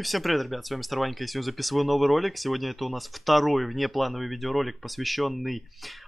И всем привет, ребят, с вами Старванька, я сегодня записываю новый ролик. Сегодня это у нас второй внеплановый видеоролик, посвященный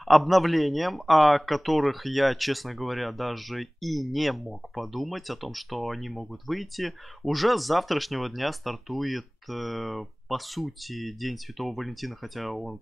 обновлениям, о которых я, честно говоря, даже и не мог подумать, о том, что они могут выйти. Уже с завтрашнего дня стартует, э, по сути, День Святого Валентина, хотя он,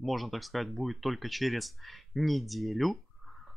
можно так сказать, будет только через неделю.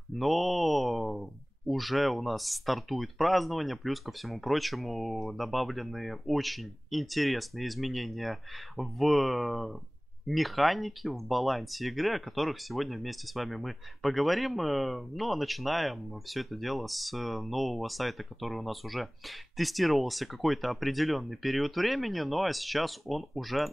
Но уже у нас стартует празднование, плюс ко всему прочему добавлены очень интересные изменения в механике, в балансе игры, о которых сегодня вместе с вами мы поговорим. Э, ну а начинаем все это дело с нового сайта, который у нас уже тестировался какой-то определенный период времени, ну а сейчас он уже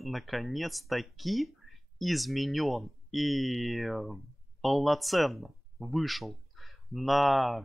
наконец-таки изменен и полноценно вышел на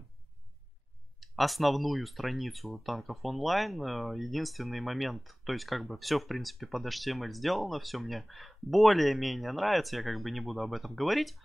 основную страницу танков онлайн. Э, единственный момент, то есть как бы все в принципе под HTML сделано, все мне более-менее нравится, я как бы не буду об этом говорить.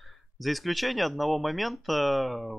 За исключением одного момента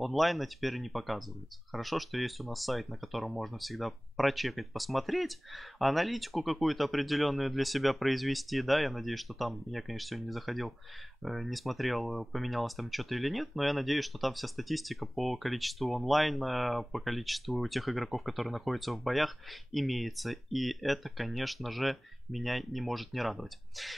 онлайна теперь не показывается. Хорошо, что есть у нас сайт, на котором можно всегда прочекать, посмотреть, аналитику какую-то определенную для себя произвести, да, я надеюсь, что там, я, конечно, сегодня не заходил, э, не смотрел, поменялось там что-то или нет, но я надеюсь, что там вся статистика по количеству онлайна, по количеству тех игроков, которые находятся в боях, имеется. И это, конечно же, меня не может не радовать.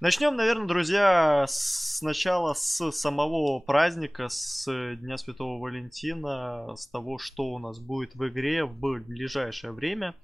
Начнем, наверное, друзья, сначала с самого праздника, с Дня Святого Валентина, с того, что у нас будет в игре в ближайшее время.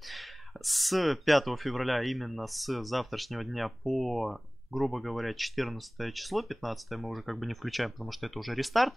С 5 февраля, именно с завтрашнего дня по грубо говоря, 14 число, 15 мы уже как бы не включаем, потому что это уже рестарт.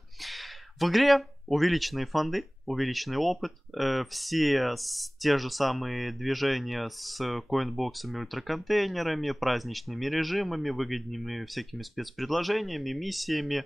В игре увеличенные фонды, увеличенный опыт, э, все с, те же самые движения с коинбоксами, ультраконтейнерами, праздничными режимами, выгодными всякими спецпредложениями, миссиями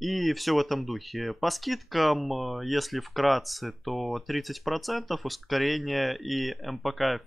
и все в этом духе. По скидкам, э, если вкратце, то 30% ускорение и МПК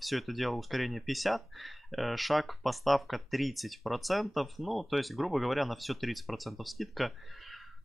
все это дело ускорение 50, э, шаг поставка 30%, ну то есть грубо говоря на все 30% скидка.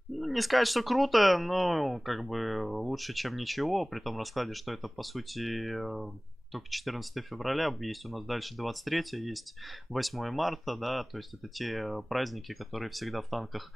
Ну, не сказать, что круто, но как бы лучше, чем ничего. При том раскладе, что это по сути э, только 14 февраля, есть у нас дальше 23, есть 8 марта, да, то есть это те праздники, которые всегда в танках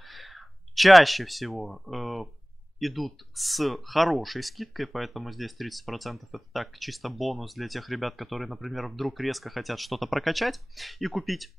чаще всего э, идут с хорошей скидкой, поэтому здесь 30% это так чисто бонус для тех ребят, которые, например, вдруг резко хотят что-то прокачать и купить.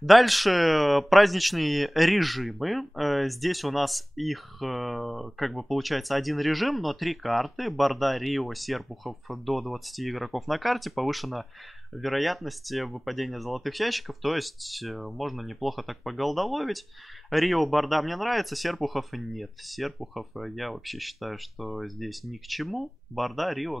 Дальше праздничные режимы. Э, здесь у нас их, э, как бы получается, один режим, но три карты. Борда, Рио, Серпухов до 20 игроков на карте. Повышена вероятность выпадения золотых ящиков. То есть можно неплохо так поголдоловить. Рио, Борда мне нравится, Серпухов нет. Серпухов я вообще считаю, что здесь ни к чему. Борда, Рио,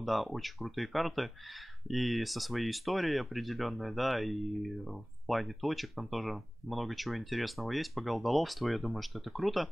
да, очень крутые карты и со своей историей определенной, да, и в плане точек там тоже много чего интересного есть по голдоловству, я думаю, что это круто.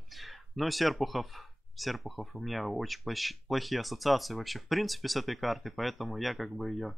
Но Серпухов, Серпухов у меня очень плохие ассоциации вообще в принципе с этой картой, поэтому я как бы ее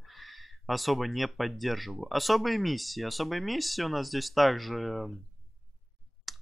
особо не поддерживаю. Особые миссии. Особые миссии у нас здесь также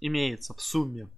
имеется в сумме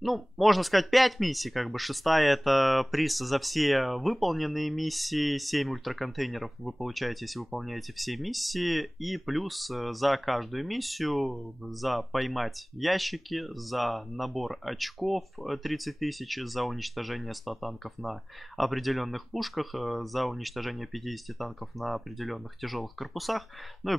ну, можно сказать, 5 миссий, как бы. Шестая это приз за все выполненные миссии, 7 ультраконтейнеров вы получаете, если выполняете все миссии, и плюс э, за каждую миссию, за поймать ящики, за набор очков 30 э, тысяч, за уничтожение 100 танков на определенных пушках, э, за уничтожение 50 танков на определенных тяжелых корпусах, ну и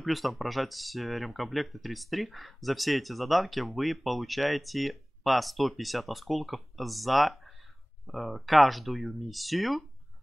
плюс там прожать ремкомплекты 33, за все эти задатки вы получаете по 150 осколков за э, каждую миссию.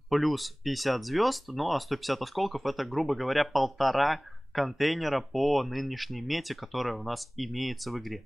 Плюс 50 звезд. Ну а 150 осколков это, грубо говоря, полтора контейнера по нынешней мете, которая у нас имеется в игре.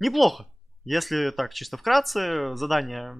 Неплохо. Если так, чисто вкратце, задание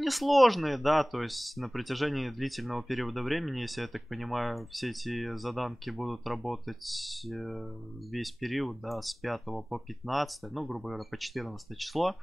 несложные, да, то есть на протяжении длительного периода времени, если я так понимаю, все эти заданки будут работать э, весь период, да, с 5 по 15, ну, грубо говоря, по 14 число.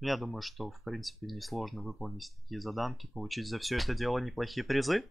Я думаю, что, в принципе, несложно выполнить такие заданки, получить за все это дело неплохие призы.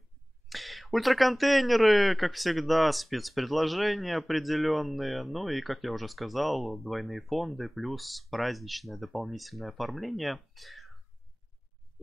Ультраконтейнеры, как всегда, спецпредложения определенные. Ну и, как я уже сказал, двойные фонды плюс праздничное дополнительное оформление.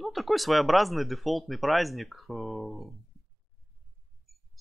Ну, такой своеобразный дефолтный праздник. Э,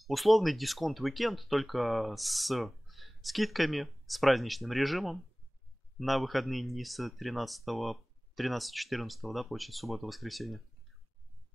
условный дисконт уикенд, только с скидками, с праздничным режимом на выходные дни с 13 13-14, да, получается, суббота-воскресенье.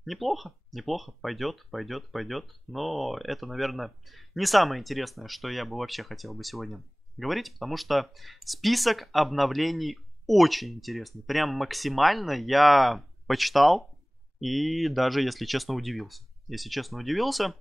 Неплохо, неплохо, пойдет, пойдет, пойдет. Но это, наверное, не самое интересное, что я бы вообще хотел бы сегодня говорить, потому что список обновлений очень интересный. Прям максимально я почитал и даже, если честно, удивился. Если честно, удивился.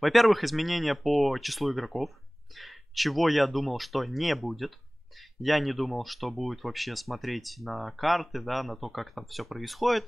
Во-первых, изменения по числу игроков, чего я думал, что не будет. Я не думал, что будет вообще смотреть на карты, да, на то, как там все происходит.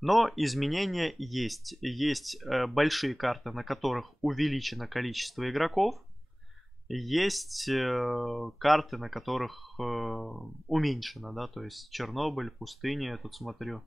Но изменения есть. Есть э, большие карты, на которых увеличено количество игроков. Есть э, карты, на которых э, уменьшено, да, то есть Чернобыль, пустыня, я тут смотрю,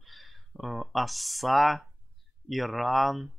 э, Оса, Иран,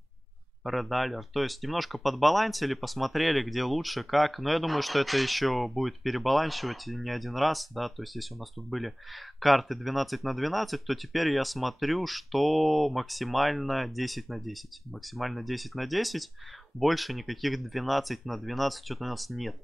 Red То есть немножко подбалансили, посмотрели, где лучше, как. Но я думаю, что это еще будет перебалансивать не один раз, да. То есть если у нас тут были карты 12 на 12, то теперь я смотрю, что максимально 10 на 10. Максимально 10 на 10. Больше никаких 12 на 12 что-то у нас нет.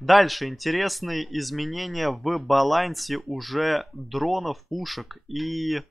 Дальше интересные изменения в балансе уже дронов, пушек и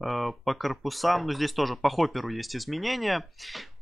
по корпусам. Но здесь тоже по хопперу есть изменения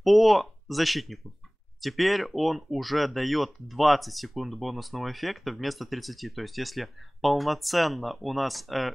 по защитнику. Теперь он уже дает 20 секунд бонусного эффекта вместо 30. То есть если полноценно у нас э,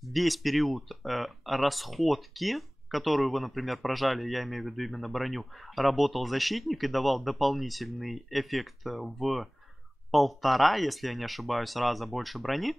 весь период э, расходки, которую вы, например, прожали, я имею в виду именно броню, работал защитник и давал дополнительный эффект в полтора, если я не ошибаюсь, раза больше брони,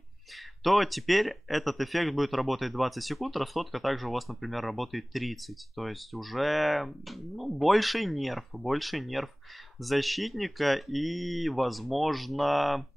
то теперь этот эффект будет работать 20 секунд, расходка также у вас, например, работает 30. То есть уже ну, больший нерв, больший нерв защитника и, возможно,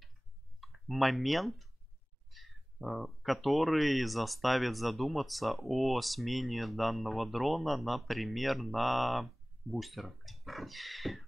момент, э, который заставит задуматься о смене данного дрона, например, на бустера.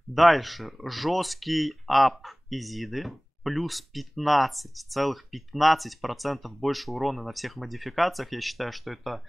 Дальше. Жесткий ап Изиды плюс 15, целых 15% больше урона на всех модификациях. Я считаю, что это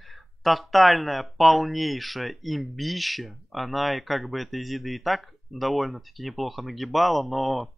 тотальная, полнейшая имбище. Она и как бы эта Изида и так довольно-таки неплохо нагибала, но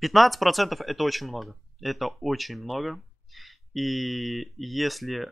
15% это очень много. Это очень много. И если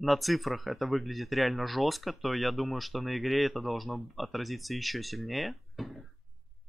на цифрах это выглядит реально жестко, то я думаю, что на игре это должно отразиться еще сильнее.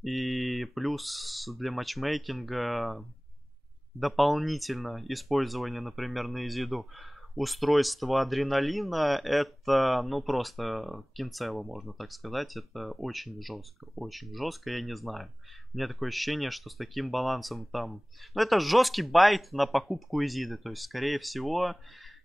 И плюс для матчмейкинга дополнительно использование, например, на Изиду устройства адреналина, это, ну, просто кинцево, можно так сказать. Это очень жестко, очень жестко, я не знаю. У меня такое ощущение, что с таким балансом там... Ну, это жесткий байт на покупку Изиды, то есть, скорее всего,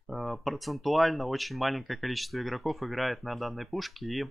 э, процентуально очень маленькое количество игроков играет на данной пушке, и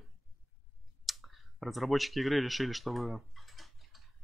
разработчики игры решили, чтобы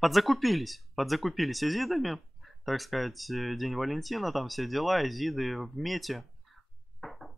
подзакупились, подзакупились изидами, так сказать, э, День Валентина, там все дела, изиды в мете.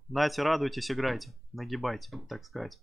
Нате, радуйтесь, играйте, нагибайте, так сказать.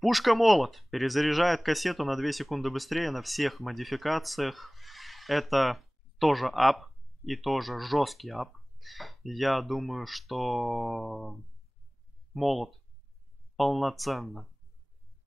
Пушка молот перезаряжает кассету на 2 секунды быстрее на всех модификациях. Это тоже ап и тоже жесткий ап. Я думаю, что молот полноценно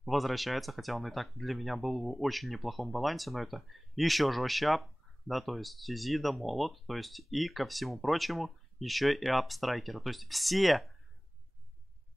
возвращается, хотя он и так для меня был в очень неплохом балансе, но это еще жестче ап, да, то есть Зида, Молот, то есть и ко всему прочему еще и ап Страйкера. То есть все,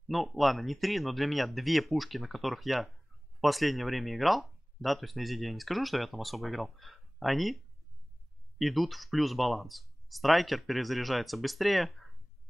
ну ладно, не три, но для меня две пушки, на которых я в последнее время играл, да, то есть на Зиде я не скажу, что я там особо играл, они идут в плюс баланс. Страйкер перезаряжается быстрее,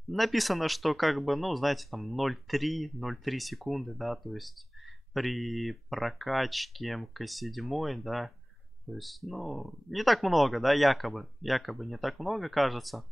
написано, что как бы, ну, знаете, там 0.3, 0.3 секунды, да, то есть при прокачке МК-7, да, то есть, ну, не так много, да, якобы, якобы не так много, кажется,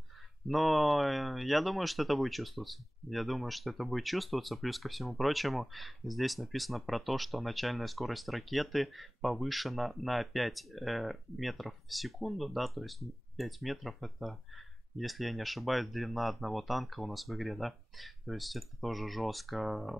но э, я думаю, что это будет чувствоваться. Я думаю, что это будет чувствоваться. Плюс ко всему прочему, здесь написано про то, что начальная скорость ракеты повышена на 5 э, метров в секунду, да, то есть 5 метров это если я не ошибаюсь, длина одного танка у нас в игре, да. То есть это тоже жестко.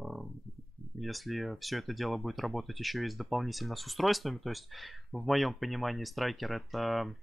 Если все это дело будет работать еще и дополнительно с устройствами, то есть в моем понимании страйкер это,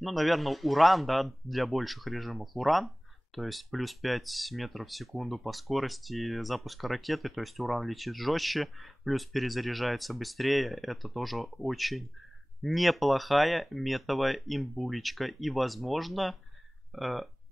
ну, наверное, уран, да, для больших режимов уран. то есть плюс 5 метров в секунду по скорости запуска ракеты, то есть уран летит жестче, плюс перезаряжается быстрее, это тоже очень неплохая метовая имбулечка. И возможно,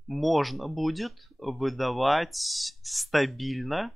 можно будет выдавать стабильно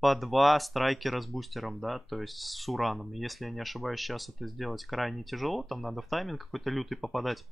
по два страйкера с бустером, да, то есть с ураном. Если я не ошибаюсь, сейчас это сделать крайне тяжело, там надо в тайминг какой-то лютый попадать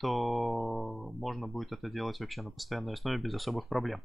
то можно будет это делать вообще на постоянной основе без особых проблем.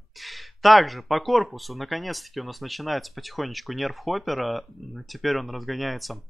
Также по корпусу, наконец-таки у нас начинается потихонечку нерф Хоппера. Теперь он разгоняется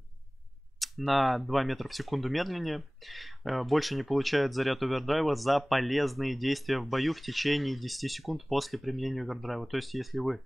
на 2 метра в секунду медленнее. Э, больше не получает заряд овердрайва за полезные действия в бою в течение 10 секунд после применения овердрайва. То есть, если вы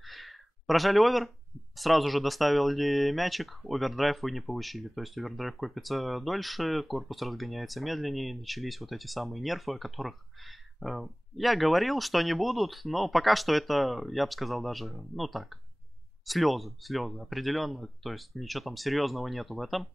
прожали овер, сразу же доставили мячик, овердрайв вы не получили. То есть овердрайв копится дольше, корпус разгоняется медленнее, начались вот эти самые нерфы, о которых э, я говорил, что они будут, но пока что это, я бы сказал, даже, ну так, слезы, слезы, определенно, то есть ничего там серьезного нету в этом.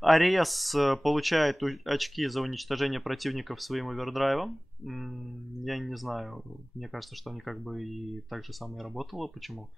Арес э, получает очки за уничтожение противников своим овердрайвом. Я не знаю, мне кажется, что они как бы и так же самое работало, почему?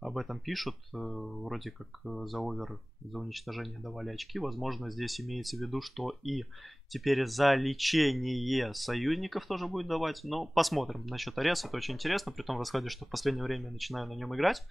Об этом пишут. Э, вроде как э, за овер, за уничтожение давали очки. Возможно, здесь имеется в виду, что и теперь за лечение союзников тоже будет давать. Но посмотрим насчет Арес. Это очень интересно. При том расходе, что в последнее время я начинаю на нем играть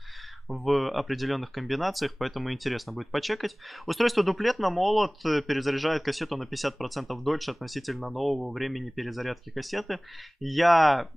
в определенных комбинациях. Поэтому интересно будет почекать. Устройство дуплет на молот э, перезаряжает кассету на 50% дольше относительно нового времени перезарядки кассеты. Я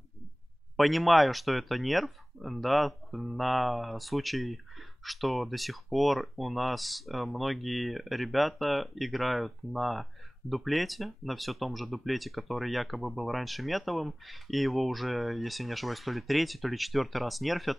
понимаю, что это нерв да, на случай, что до сих пор у нас э, многие ребята играют на дуплете, на все том же дуплете, который якобы был раньше метовым, и его уже, если не ошибаюсь, то ли третий, то ли четвертый раз нерфят,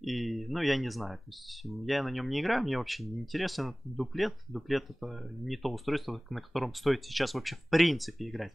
и, ну, я не знаю, то есть я на нем не играю, мне вообще не интересен дуплет, дуплет это не то устройство, на котором стоит сейчас вообще в принципе играть.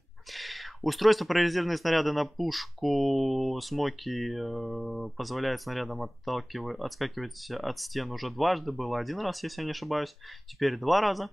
Устройство прорезервные снаряды на пушку Смоки э, позволяет снарядам отталкивать, отскакивать от стен уже дважды. Было один раз, если я не ошибаюсь. Теперь два раза.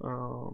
Э,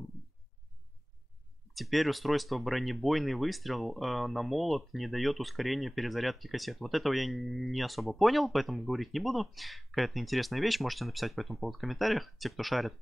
теперь устройство бронебойный выстрел э, на молот не дает ускорения перезарядки кассет. Вот этого я не особо понял, поэтому говорить не буду. Какая-то интересная вещь, можете написать по этому поводу в комментариях, те, кто шарит.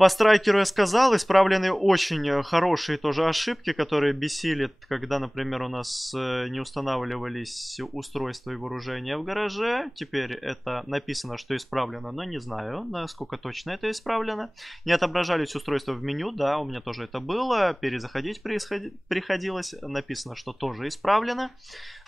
По страйкеру я сказал, исправлены очень э, хорошие тоже ошибки, которые бесили, когда, например, у нас э, не устанавливались устройства и вооружения в гараже. Теперь это написано, что исправлено, но не знаю, насколько точно это исправлено. Не отображались устройства в меню, да, у меня тоже это было. Перезаходить приходилось, написано, что тоже исправлено.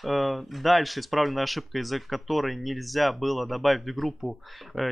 Э, дальше исправлена ошибка, из-за которой нельзя было добавить в группу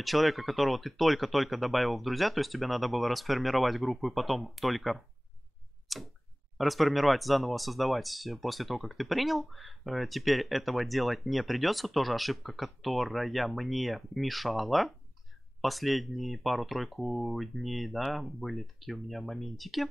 человека, которого ты только-только добавил в друзья, то есть тебе надо было расформировать группу и потом только расформировать, заново создавать после того, как ты принял. Э, теперь этого делать не придется. Тоже ошибка, которая мне мешала. Последние пару-тройку дней, да, были такие у меня моментики.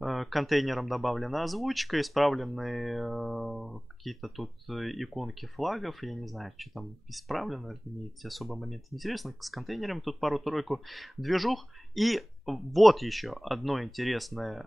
Э, контейнерам добавлена озвучка, исправлены э, какие-то тут э, иконки флагов, я не знаю, что там исправлено, мне эти особо моменты интересны, с контейнером тут пару-тройку движух. И вот еще одно интересное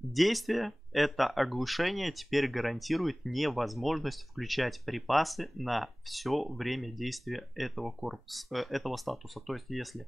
действие, это оглушение теперь гарантирует невозможность включать припасы на все время действия этого, корпуса, этого статуса. То есть, если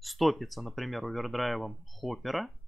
стопится, например, овердрайвом хоппера, Э,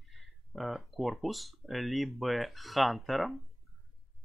корпус, либо хантером.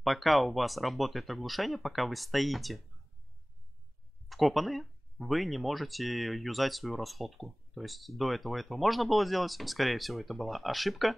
Пока у вас работает оглушение, пока вы стоите вкопанные, вы не можете юзать свою расходку. То есть до этого этого можно было сделать, скорее всего это была ошибка.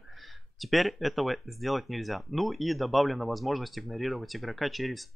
Теперь этого сделать нельзя. Ну и добавлена возможность игнорировать игрока через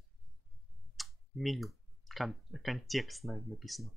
меню. Кон контекстно написано.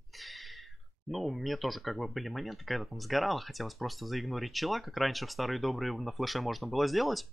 Ну, мне тоже как бы были моменты, когда там сгорало, хотелось просто заигнорить чела, как раньше в старые добрые на флеше можно было сделать.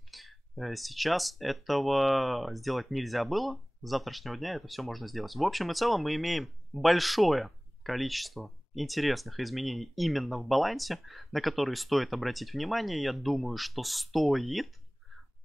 Э, сейчас этого сделать нельзя было. С завтрашнего дня это все можно сделать. В общем и целом мы имеем большое количество интересных изменений именно в балансе, на которые стоит обратить внимание. Я думаю, что стоит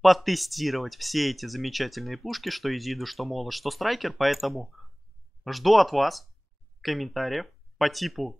потестировать все эти замечательные пушки, что Изиду, что Молот, что Страйкер. Поэтому жду от вас комментариев по типу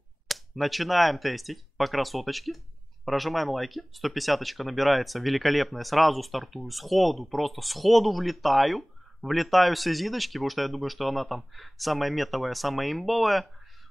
начинаем тестить по красоточке. Прожимаем лайки. 150 набирается великолепная. Сразу стартую сходу. Просто сходу влетаю влетаю с изидочки, потому что я думаю, что она там самая метовая, самая имбовая.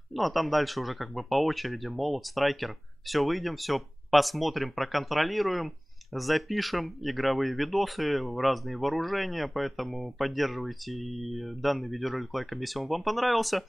Ну, а там дальше уже как бы по очереди, молот, страйкер. Все выйдем, все посмотрим, проконтролируем, запишем игровые видосы, разные вооружения, поэтому поддерживайте данный видеоролик лайком, если он вам понравился.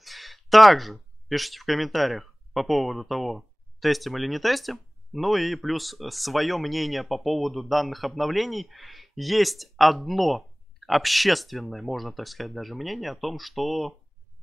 Также пишите в комментариях по поводу того, тестим или не тестим. Ну и плюс свое мнение по поводу данных обновлений. Есть одно общественное, можно так сказать, даже мнение о том, что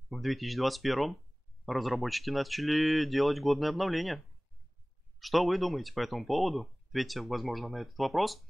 в 2021 разработчики начали делать годные обновления. Что вы думаете по этому поводу? Ответьте, возможно, на этот вопрос.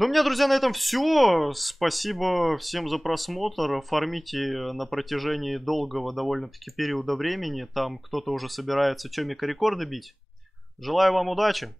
Ну, у меня, друзья, на этом все. Спасибо всем за просмотр. Фармите на протяжении долгого довольно-таки периода времени. Там кто-то уже собирается Тёмика рекорды бить. Желаю вам удачи.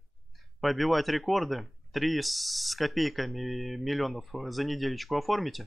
Побивать рекорды. Три с копейками миллионов за неделечку оформите.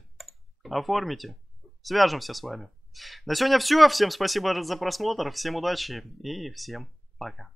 Оформите. Свяжемся с вами. На сегодня все. Всем спасибо за просмотр. Всем удачи и всем пока.